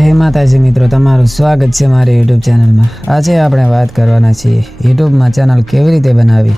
જય માતાજી મિત્રો, તમારું સ્વાગત છે મારી યુટ્યુબ ચેનલમાં આજે આપણે વાત કરવાના છીએ યુટ્યુબમાં ચેનલ કેવી રીતે બનાવી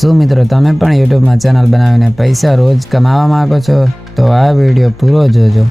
શું મિત્રો, તમે પણ યુટ્યુબમાં ચેનલ બનાવીને પૈસા રોજ કમાવા માંગો છો? તો આ વીડિયો પૂરો જોજો.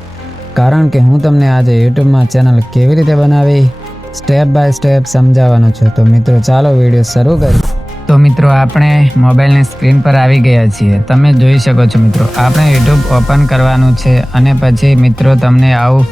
કારણ કે હું તમને આજે યુટ્યુબમાં ચેનલ કેવી રીતે બનાવી સ્ટેપ બાય સ્ટેપ સમજાવવાનો છું. તો મિત્રો, ચાલો વીડિયો શરૂ કરીએ. તો મિત્રો, આપણે મોબાઈલની સ્ક્રીન પર આવી ગયા છીએ. તમે જોઈ શકો છો મિત્રો, આપણે યુટ્યુબ ઓપન કરવાનું છે અને પછી મિત્રો, તમને આવું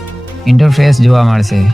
ઇન્ટરફેસ જોવા મળશે.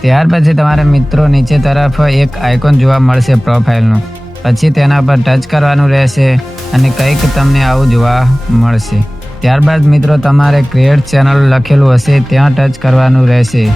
ત્યાર પછી તમારે મિત્રો નીચે તરફ એક આઇકોન જોવા મળશે પ્રોફાઇલનું પછી તેના પર ટચ કરવાનું રહેશે અને કંઈક તમને આવું જોવા મળશે. ત્યારબાદ મિત્રો, તમારે ક્રિએટ ચેનલ લખેલું હશે, ત્યાં ટચ કરવાનું રહેશે,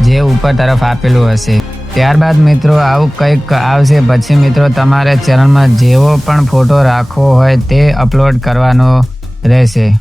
જે ઉપર તરફ આપેલું હશે. ત્યારબાદ મિત્રો, આવું કંઈક આવશે, પછી મિત્રો, તમારે ચેનલમાં જેવો પણ ફોટો રાખવો હોય તે અપલોડ કરવાનો રહેશે.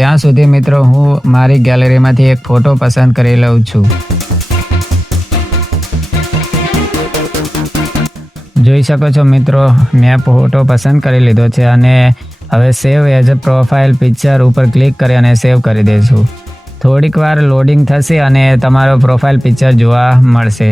ત્યાં સુધી મિત્રો હું મારી ગેલેરીમાંથી એક ફોટો પસંદ કરી લઉં છું. જોઈ શકો છો મિત્રો, મેં ફોટો પસંદ કરી લીધો છે અને હવે save as a profile picture ઉપર ક્લિક કરી અને સેવ કરી દઈશું. થોડીક વાર લોડિંગ થશે અને તમારો પ્રોફાઇલ પિક્ચર જોવા મળશે.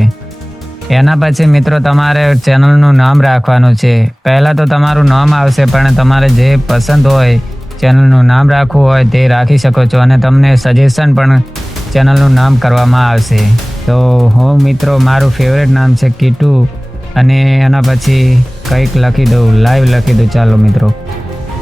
એના પછી મિત્રો તમારે ચેનલનું નામ રાખવાનું છે. પહેલાં તો તમારું નામ આવશે, પણ તમારે જે પસંદ હોય ચેનલનું નામ રાખવું હોય તે રાખી શકો છો અને તમને સજેશન પણ ચેનલનું નામ કરવામાં આવશે. તો હું મિત્રો, મારું ફેવરેટ નામ છે કીટુ અને એના પછી કંઈક લખી દઉં લાઈવ લખી દઉં. ચાલો મિત્રો,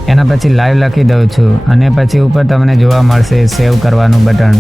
એના પછી લાઈવ લખી દઉં છું અને પછી ઉપર તમને જોવા મળશે સેવ કરવાનું બટન.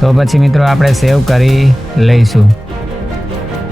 તો પછી મિત્રો, આપણે સેવ કરી લઈશું.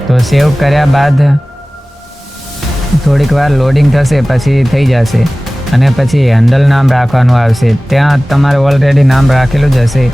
તો સેવ કર્યા બાદ થોડીક વાર લોડિંગ થશે, પછી થઈ જશે. અને પછી હેન્ડલ નામ રાખવાનું આવશે. ત્યાં તમારે ઓલરેડી નામ રાખેલું જ હશે.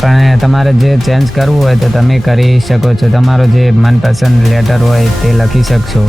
પણ તમારે જે ચેન્જ કરવું હોય તો તમે કરી શકો છો. તમારો જે મનપસંદ લેટર હોય તે લખી શકશો.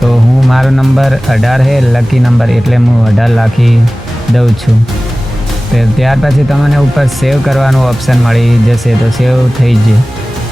તો હું મારો નંબર અઢાર છે લકી નંબર એટલે હું અઢાર લખી દઉં છું. તો ત્યાર પછી તમને ઉપર સેવ કરવાનું ઓપ્શન મળી જશે. તો સેવ થઈ જ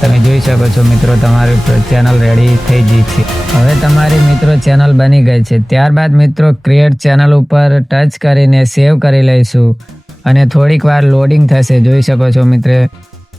તમે જોઈ શકો છો મિત્રો, તમારી ચેનલ રેડી થઈ ગઈ છે. હવે તમારી મિત્રો ચેનલ બની ગઈ છે. ત્યારબાદ મિત્રો ક્રિએટ ચેનલ ઉપર ટચ કરીને સેવ કરી લઈશું. અને થોડીક વાર લોડિંગ થશે. જોઈ શકો છો મિત્રો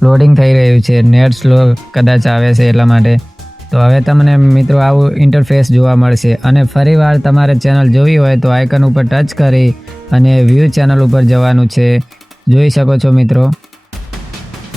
લોડિંગ થઈ રહ્યું છે. નેટ સ્લો કદાચ આવે છે એટલા માટે. તો હવે તમને મિત્રો આવું ઇન્ટરફેસ જોવા મળશે. અને ફરીવાર તમારે ચેનલ જોવી હોય તો આઇકન ઉપર ટચ કરી અને વ્યૂ ચેનલ ઉપર જવાનું છે. જોઈ શકો છો મિત્રો.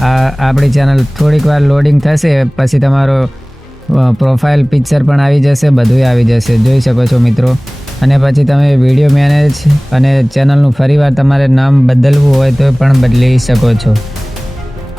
આ આપણી ચેનલ થોડીક વાર લોડિંગ થશે, પછી તમારો પ્રોફાઇલ પિક્ચર પણ આવી જશે બધું આવી જશે. જોઈ શકો છો મિત્રો. અને પછી તમે વીડિયો મેનેજ અને ચેનલનું ફરીવાર તમારે નામ બદલવું હોય તો પણ બદલી શકો છો.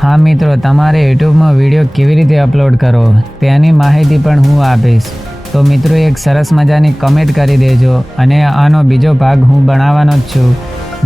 હા મિત્રો, તમારે યુટ્યુબમાં વીડિયો કેવી રીતે અપલોડ કરો તેની માહિતી પણ હું આપીશ. તો મિત્રો, એક સરસ મજાની કમેન્ટ કરી દેજો અને આનો બીજો ભાગ હું બનાવવાનો જ છું.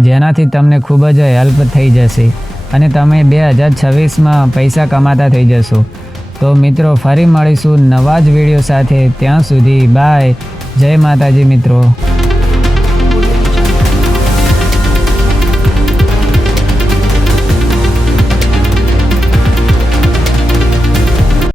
જેનાથી તમને ખૂબ જ હેલ્પ થઈ જશે. અને તમે બે હજાર છવ્વીસમાં પૈસા કમાતા થઈ જશો. તો મિત્રો, ફરી મળીશું નવા જ વીડિયો સાથે. ત્યાં સુધી બાય. જય માતાજી મિત્રો.